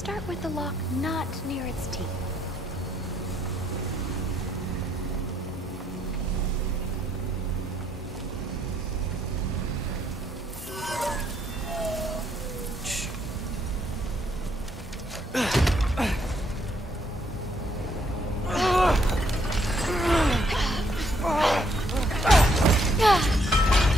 start with the lock not near its teeth.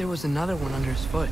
There was another one under his foot.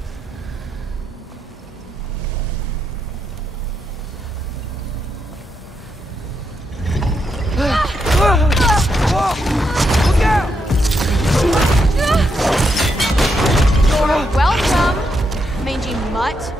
Welcome, mangy mutt.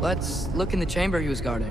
Let's look in the chamber he was guarding.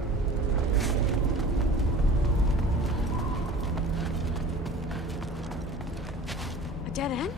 A dead end?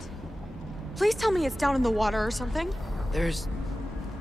Please tell me it's down in the water or something. There's...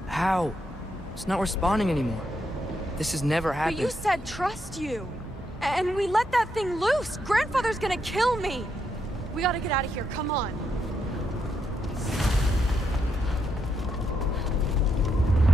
How? It's not responding anymore. This has never happened. But you said trust you. And we let that thing loose. Grandfather's gonna kill me. We gotta get out of here. Come on.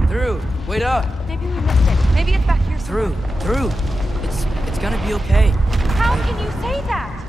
Through! Wait up! Maybe we missed it. Maybe it's back here. Through! Through! It's... it's gonna be okay. How can you say that?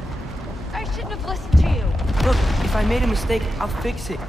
I shouldn't have listened to you. Look, if I made a mistake, I'll fix it.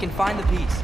Can find the piece.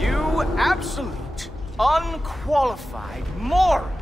You absolute, unqualified moron!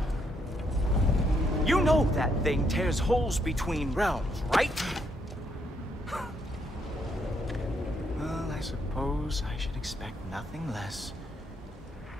You know that thing tears holes between realms, right? well, I suppose I should expect nothing less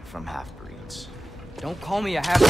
from half-breeds. Don't call me a half...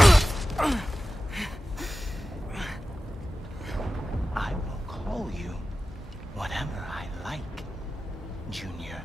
I will call you whatever I like, Junior.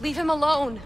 Leave him alone.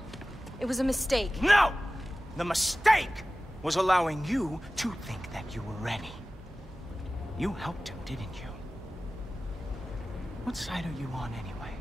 It was a mistake. No! The mistake was allowing you to think that you were ready. You helped him, didn't you? What side are you on anyway,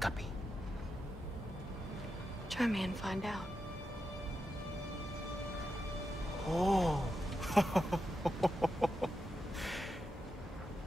Guppy? Try me and find out. Oh.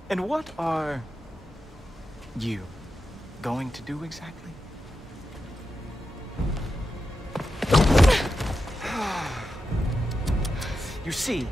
and what are you going to do exactly? You see,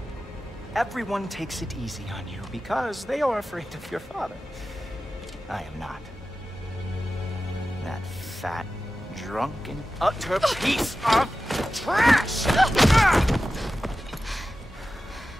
everyone takes it easy on you because they are afraid of your father. I am not. That fat, drunken, utter piece of trash! Ah!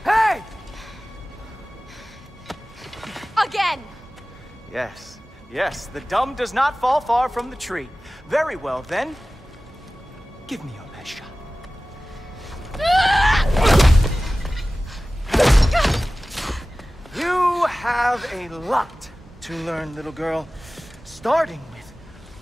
Hey! Again! Yes, yes, the dumb does not fall far from the tree. Very well, then. Give me your best shot. You have a lot to learn, little girl. Starting with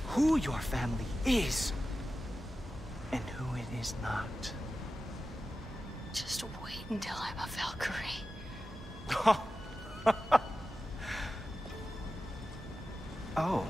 who your family is and who it is not. Until I'm a Valkyrie. Oh.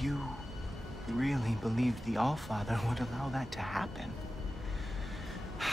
You really believed the Allfather would allow that to happen?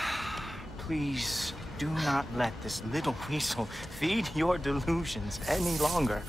Please do not let this little weasel feed your delusions any longer.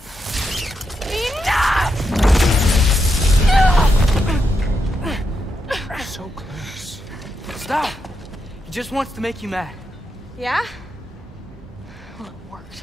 Enough! so close. Stop! He just wants to make you mad. Yeah? Well, it worked.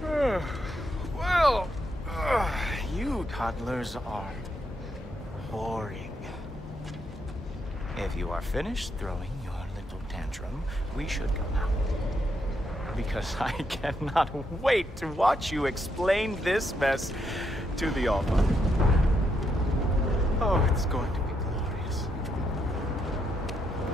Well, uh, you toddlers are boring. If you are finished throwing your little tantrum, we should go now. because I cannot wait to watch you explain this mess to the All-Father. Oh, it's going to be glorious.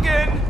Hugin!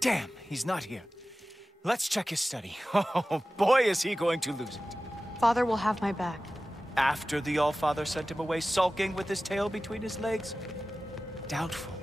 Damn, he's not here. Let's check his study. Oh, boy, is he going to lose it. Father will have my back. After the All-Father sent him away sulking with his tail between his legs? Doubtful.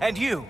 And you,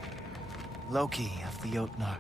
Loki of the Jotnar.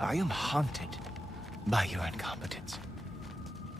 I am haunted by your incompetence.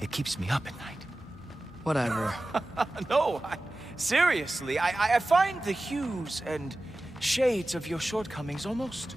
It keeps me up at night. Whatever. no, I, seriously, I, I find the hues and shades of your shortcomings almost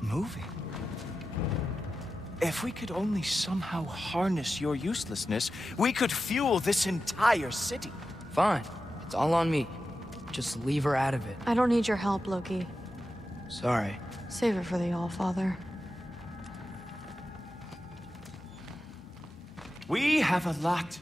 moving. If we could only somehow harness your uselessness, we could fuel this entire city. Fine. It's all on me. Just leave her out of it. I don't need your help, Loki. Sorry. Save it for the All-Father. We have a lot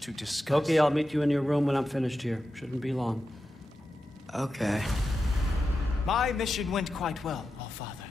to discuss. Okay, I'll meet you in your room when I'm finished here. Shouldn't be long. Okay. My mission went quite well, All-Father.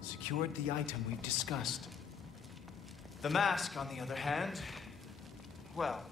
Secured the item we've discussed. The mask, on the other hand, well,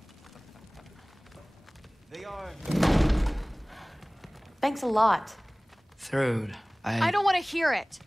they are... Thanks a lot. Thrud, I... I don't want to hear it.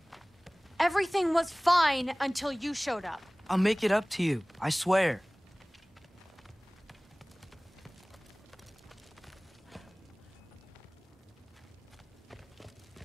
Everything was fine until you showed up. I'll make it up to you. I swear.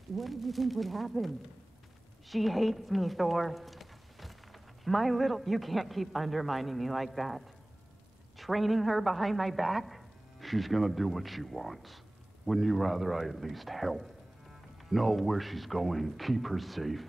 What did you think would happen? She hates me, Thor. My little... You can't keep undermining me like that. Training her behind my back? She's gonna do what she wants. Wouldn't you rather I at least help? Know where she's going, keep her safe?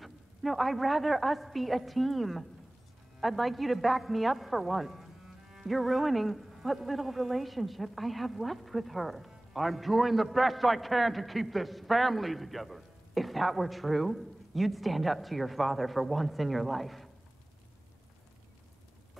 No, I'd rather us be a team. I'd like you to back me up for once. You're ruining what little relationship I have left with her. I'm doing the best I can to keep this family together. If that were true, you'd stand up to your father for once in your life.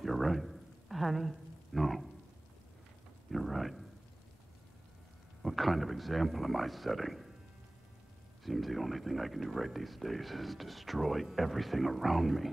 You're right. Honey, No. You're right. What kind of example am I setting? Seems the only thing I can do right these days is destroy everything around me.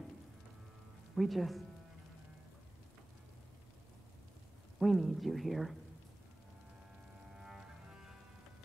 we just... We need you here.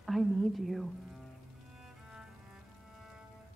I need you.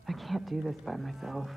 I can't do this by myself.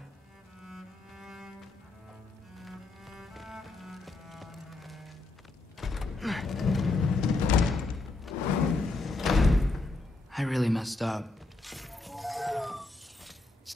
I really messed up.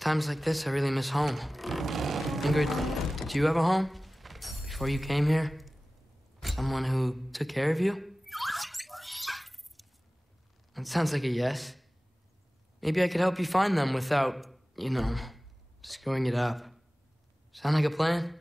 Times like this I really miss home. Ingrid, did you have a home? Before you came here? Someone who took care of you? That sounds like a yes. Maybe I could help you find them without, you know, screwing it up. Sound like a plan?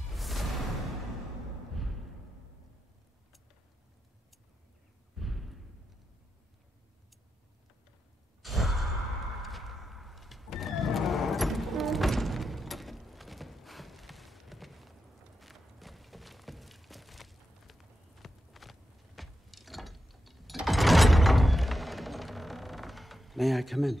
May I come in?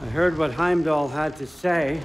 I heard what Heimdall had to say.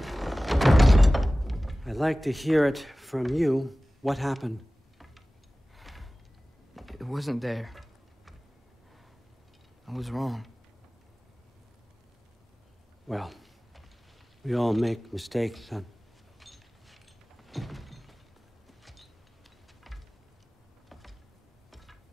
I'd like to hear it from you. What happened? It wasn't there. I was wrong. Well, we all make mistakes, son.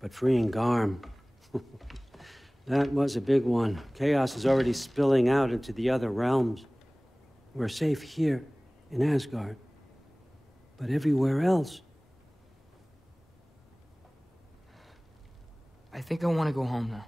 But freeing Garm, that was a big one. Chaos is already spilling out into the other realms. We're safe here in Asgard. But everywhere else, I think I want to go home now.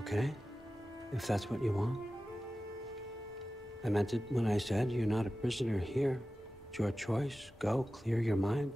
okay? If that's what you want. I meant it when I said you're not a prisoner here. It's your choice. Go, clear your mind.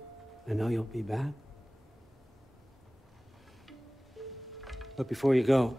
I know you'll be back. But before you go,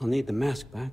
I'll need the mask back.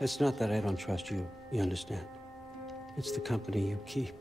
It's not that I don't trust you, you understand? It's the company you keep.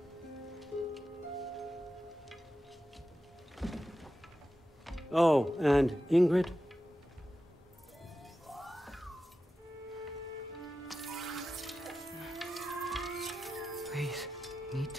Oh, and Ingrid?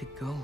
Need go.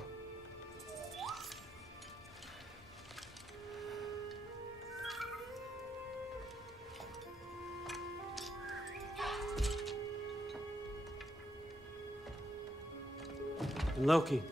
Loki,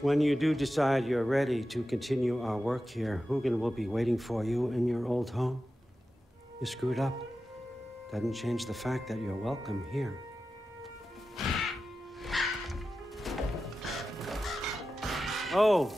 when you do decide you're ready to continue our work here, Hugin will be waiting for you in your old home. You screwed up. Doesn't change the fact that you're welcome here. Oh,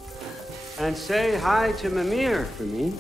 and say hi to Mimir for me.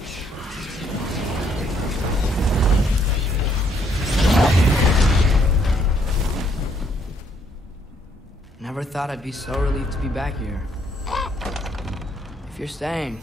Never thought I'd be so relieved to be back here. If you're staying,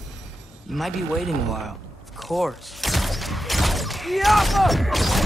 you might be waiting a while. Of course. Better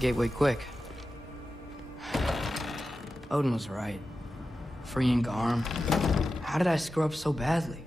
Gateway quick. Odin was right. Freeing Garm. How did I screw up so badly?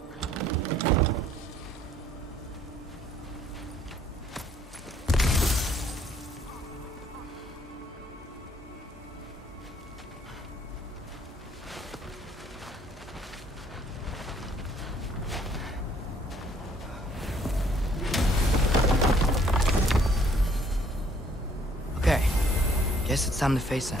Time to face him.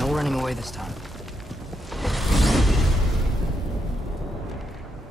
No running away this time.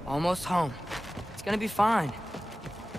Almost home. It's gonna be fine.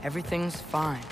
Everything's fine.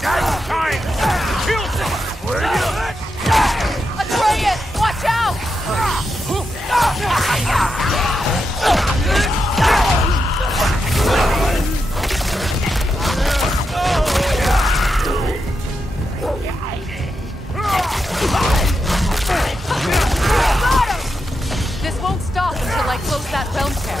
past that realm tear.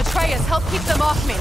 Atreus, help keep them off me.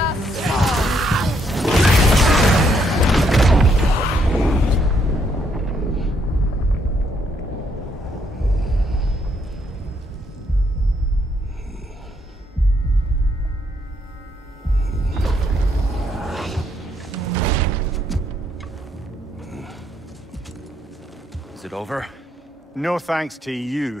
No thanks to you.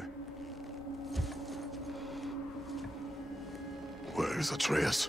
Where is Atreus?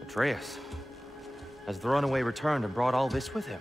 Atreus. Has the runaway returned and brought all this with him?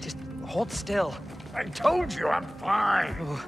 Just hold still. I told you I'm fine. Oh,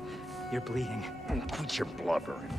you're bleeding. Quit your blubbering.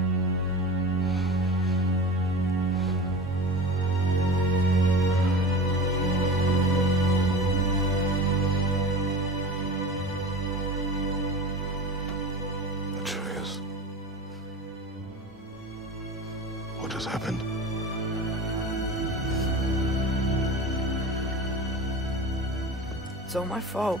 It's all my fault.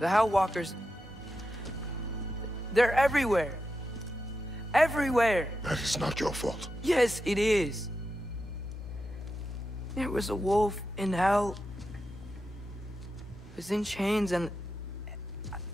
The Hellwalkers. They're everywhere. Everywhere. That is not your fault. Yes, it is. There was a wolf in hell. He was in chains and.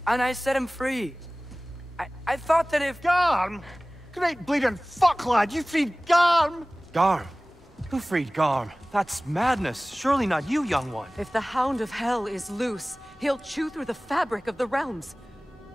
And I set him free. I, I thought that if. Garm, Great bleeding fuck, lad! You feed Garm! Garm? Who freed Garm? That's madness. Surely not you, young one. If the Hound of Hell is loose, he'll chew through the fabric of the realms.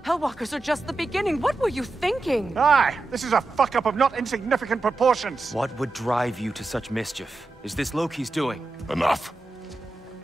Hellwalkers are just the beginning. What were you thinking? Aye, this is a fuck up of not insignificant proportions. What would drive you to such mischief? Is this Loki's doing? Enough.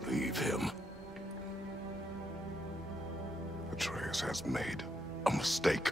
Leave him. Atreus has made a mistake.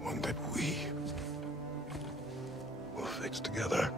One that we fix together.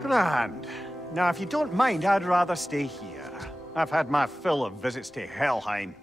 Grand. Now, if you don't mind, I'd rather stay here. I've had my fill of visits to Helheim.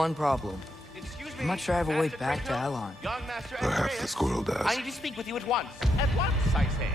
One problem. Excuse I'm not sure I have a way back to Kratos? Elon. Young Master Perhaps the squirrel does. I need to speak with you at once. At once, I say.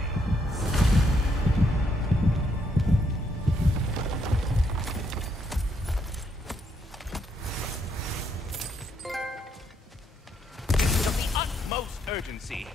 Of the utmost urgency.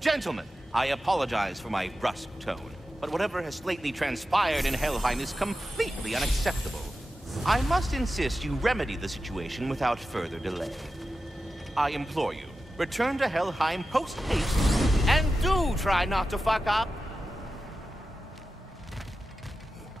Gentlemen, I apologize for my brusque tone, but whatever has lately transpired in Helheim is completely unacceptable. I must insist you remedy the situation without further delay. I implore you, return to Helheim post-haste, and do try not to fuck up.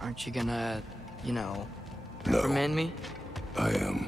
Aren't you gonna, you know, No. reprimand me? I am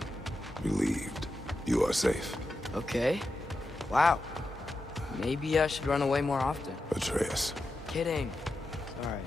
relieved. You are safe. Okay. Wow. Maybe I should run away more often. Atreus. Kidding. Sorry.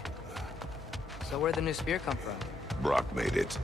So where'd the new spear come from? Brok made it.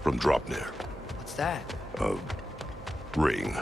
From Draupnir. What's that? A ring.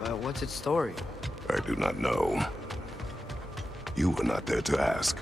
But what's its story? I do not know. You were not there to ask.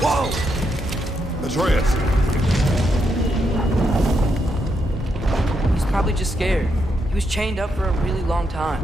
Whoa! Atreus! Scared. He was chained up for a really long time.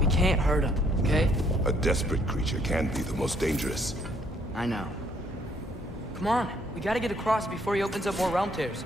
We can't hurt him, okay? A desperate creature can be the most dangerous. I know. Come on, we gotta get across before he opens up more realm tears.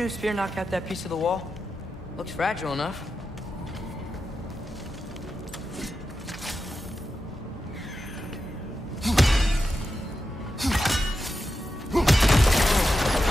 New spear knock out that piece of the wall? Looks fragile enough.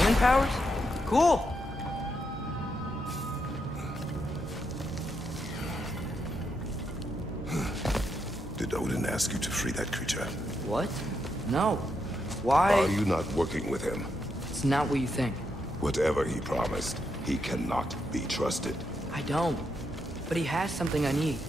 Wind powers? Cool. Did Odin ask you to free that creature? What? No. Why? Are you not working with him? It's not what you think. Whatever he promised, he cannot be trusted. I don't. But he has something I need.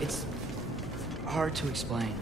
It's hard to explain.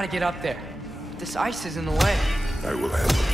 Gotta get up there. This ice is in the way. I will handle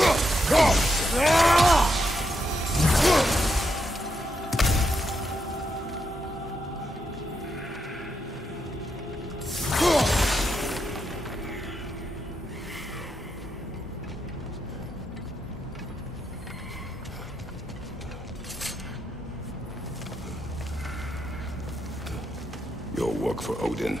Odin.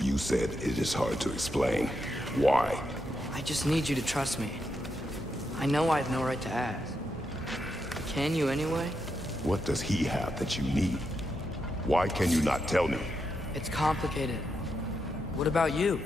You said it is hard to explain. Why? I just need you to trust me. I know I have no right to ask. Can you anyway? What does he have that you need? Why can you not tell me? It's complicated. What about you?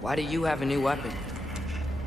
Why do you have a new weapon?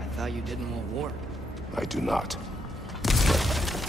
I thought you didn't want war. I do not.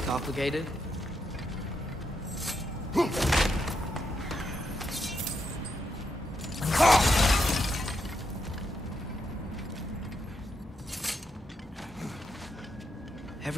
Complicated?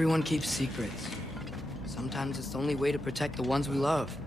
Everyone keeps secrets. Sometimes it's the only way to protect the ones we love.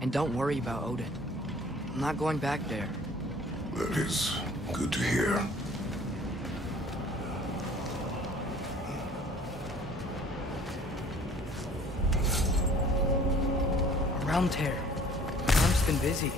And don't worry about Odin. I'm not going back there. That is good to hear. Around Terra. Arm's been busy.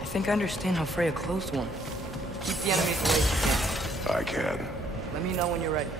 I think I understand how Freya closed one. Keep the enemies away if you can. I can. Let me know when you're ready.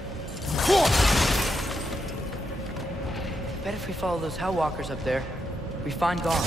Bet if we follow those Hellwalkers up there, we find Garm.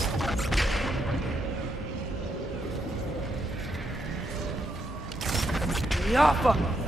Yaffa!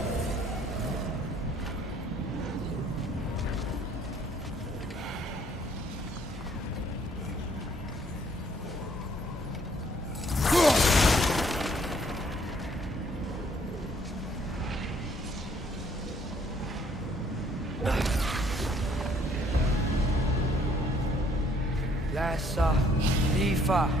Rifa.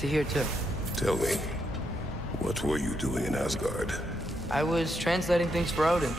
To hear too. Tell me, what were you doing in Asgard? I was translating things for Odin.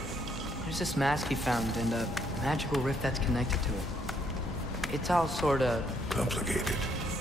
There's this mask he found and a magical rift that's connected to it. It's all sorta... Complicated.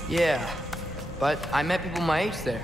Yeah. But I met people my age there.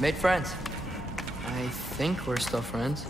Made friends. I think we're still friends.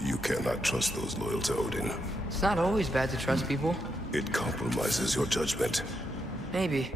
You cannot trust those loyal to Odin. It's not always bad to trust people. It compromises your judgment. Maybe.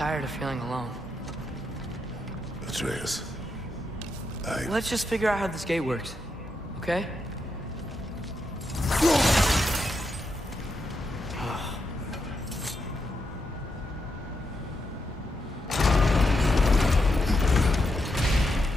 Tired of feeling alone. Atreus, I... Let's just figure out how this gate works. Okay?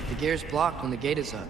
The gear's blocked when the gate is up.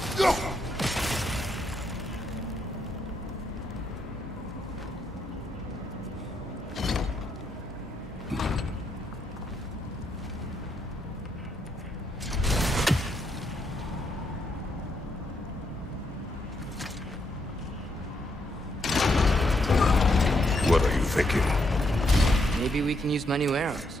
Maybe we can use my new arrows.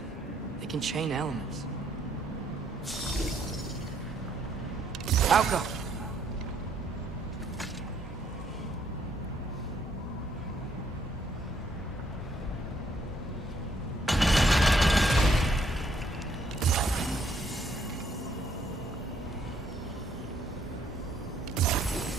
They can chain elements. Alka!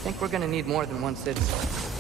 think we're gonna need more than one citizen.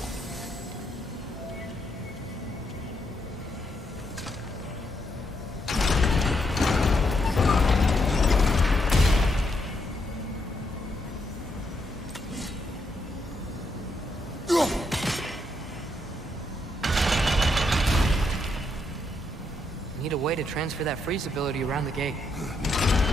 Transfer that freeze ability around the gate.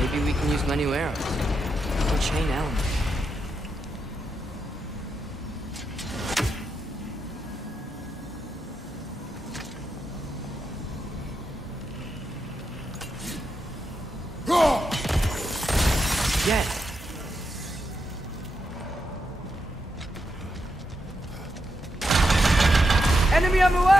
Maybe we can use menu arrows. Or chain elements.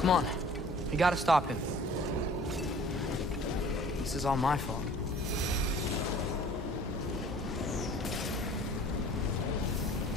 Come on. We gotta stop him. This is all my fault.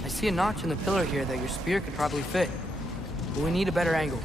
I see a notch in the pillar here that your spear could probably fit. But we need a better angle.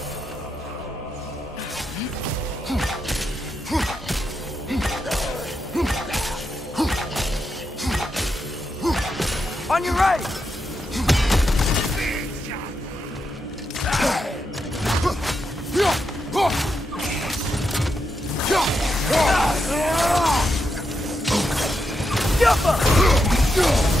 Atreus.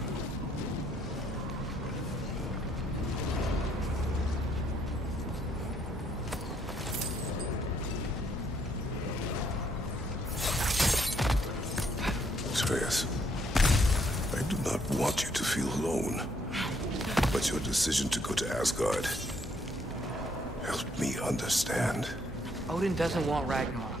Doesn't want Ragnarok.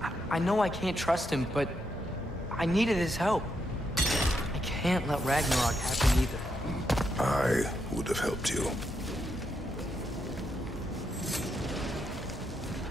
I, I know I can't trust him, but I needed his help. I can't let Ragnarok happen either. I would have helped you.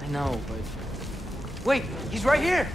I know, but... Wait, he's right here!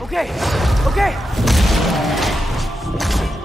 Okay, okay!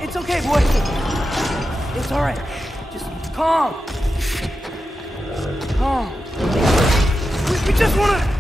It's okay, boy. It's all right. Just. Calm. We, just wanna...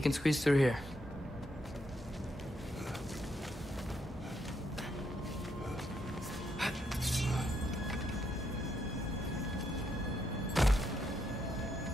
we can squeeze through here.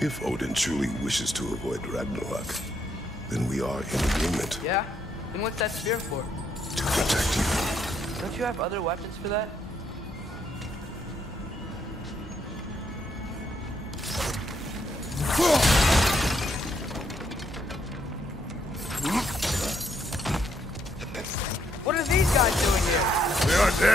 If Odin truly wishes to avoid Ragnarok, then we are in agreement Yeah? Then what's that spear for? to protect you. Don't you have other weapons for that?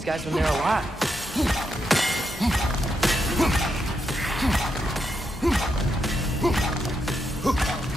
these guys when they're alive. Hook!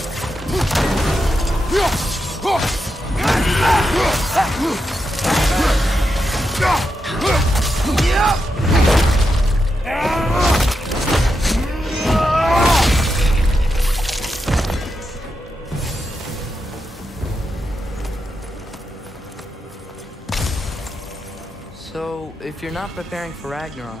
Not preparing for Ragnarok,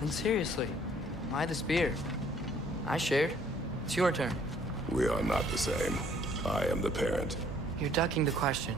then seriously, why the spear? I shared. It's your turn. We are not the same. I am the parent. You're ducking the question.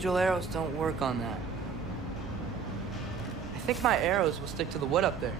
Sigil arrows don't work on that. I think my arrows will stick to the wood up there.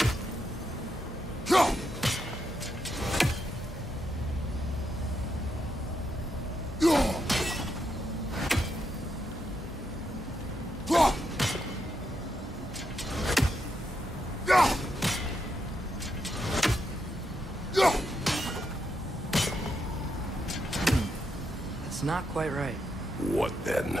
Not quite right. What then?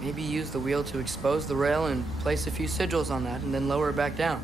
Maybe use the wheel to expose the rail and place a few sigils on that and then lower it back down.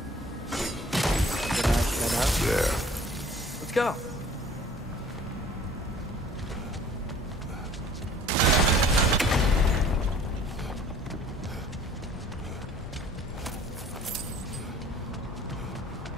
Did I shut up? There. Let's go.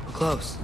We're close.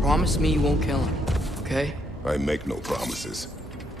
Promise me you won't kill him, okay? I make no promises,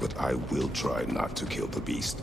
but I will try not to kill the beast.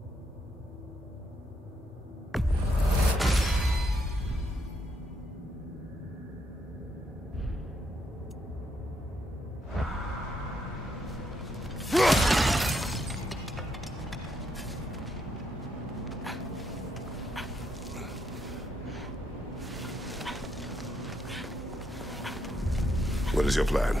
is your plan?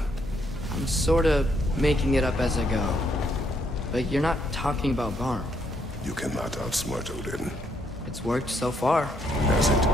I'm sort of making it up as I go. But you're not talking about Garm. You cannot outsmart Odin. It's worked so far. Has it?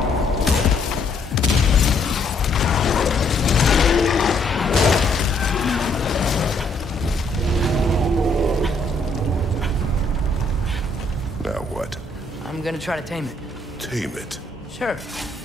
Now what? I'm gonna try to tame it. Tame it. Sure.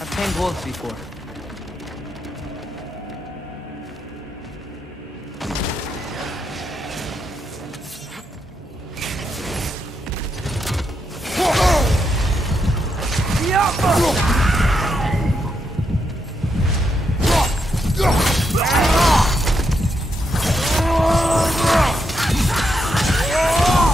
I've tamed wolves before.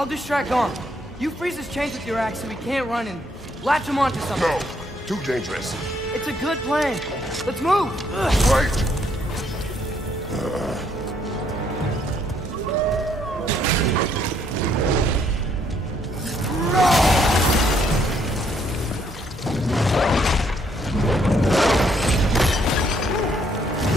I'll distract Garm. You freeze his chains with your axe so he can't run and latch him onto something. No! Too dangerous. It's a good plan. Let's move! Wait!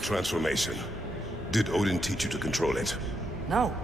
Transformation. Did Odin teach you to control it? No.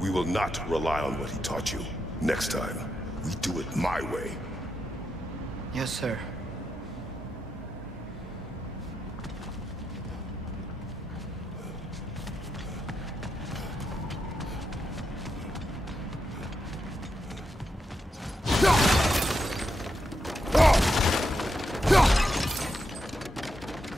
We will not rely on what he taught you. Next time, we do it my way. Yes, sir.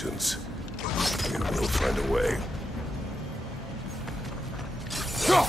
Patience. We will find a way. I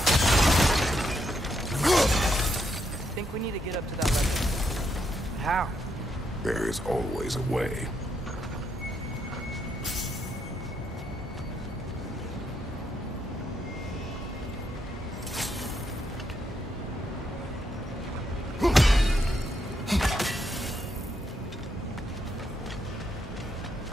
think we need to get up to that level. How? There is always a way.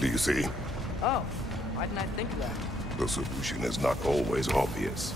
Do you see? Oh, why didn't I think of that? The solution is not always obvious.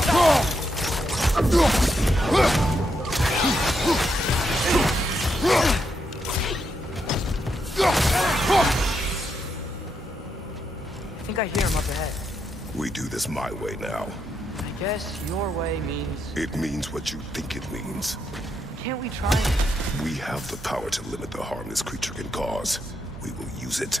The power to limit the harm this creature can cause. We will use it.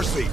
Mercy!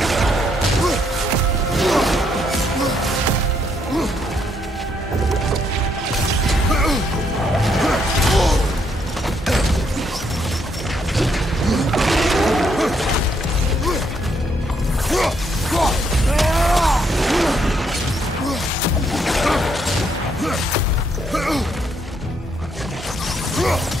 Looks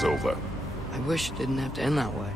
Is over. I wish it didn't have to end that way.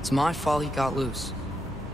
It's my fault he got loose.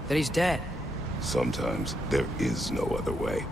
That he's dead. Sometimes there is no other way.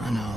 I know.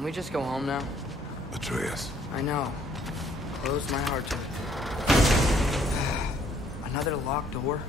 Can we just go home now? Atreus. I know. Close my heart to it. Another locked door?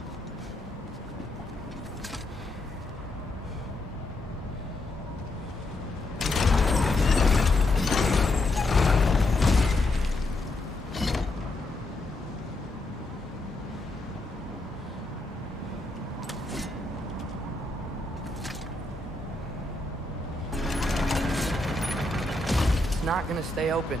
Not gonna stay open.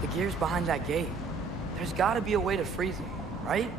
The gear's behind that gate. There's gotta be a way to freeze it, right?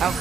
Out.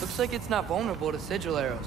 Looks like it's not vulnerable to sigil arrows.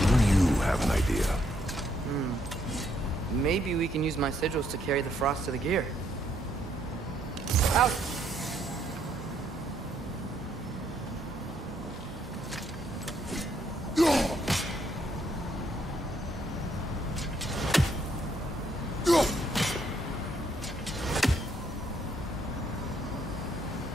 Do you have an idea? Maybe we can use my sigils to carry the frost to the gear. Out.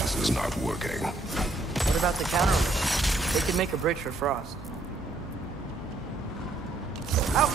This is not working. What about the counter? For Frost. Out!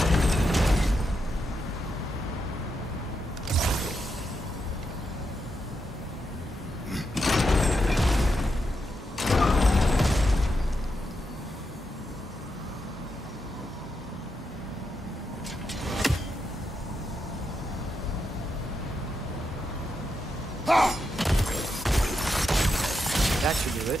That should do it.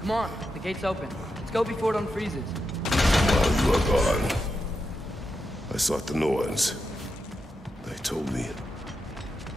Come on, the gate's open. Let's go before it unfreezes. While you are gone, I sought the Norns. They told me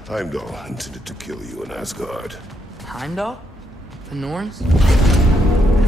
Heimdall intended to kill you in Asgard. Heimdall? The Norns? I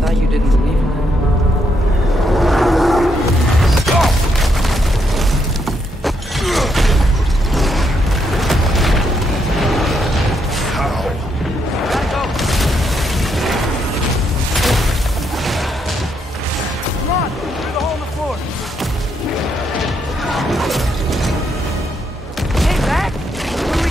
thought you didn't believe in them.